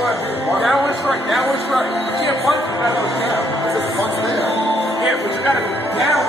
That one's strike. That one's strike. You can't punch if that goes down. This is punch there. Yeah, but you gotta go down.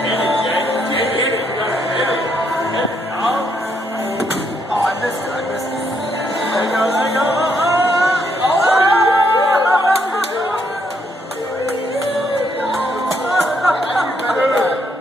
Hit it, Jay. You can't hit it. You gotta hit it. Hit it, dog. Oh, I missed it. I missed it. There you go. There you go.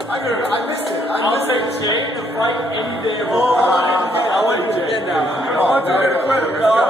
I, I missed it. I I'll missed Jay to fight any day of the Oh, week. I, want to get now. I want to get a quitter.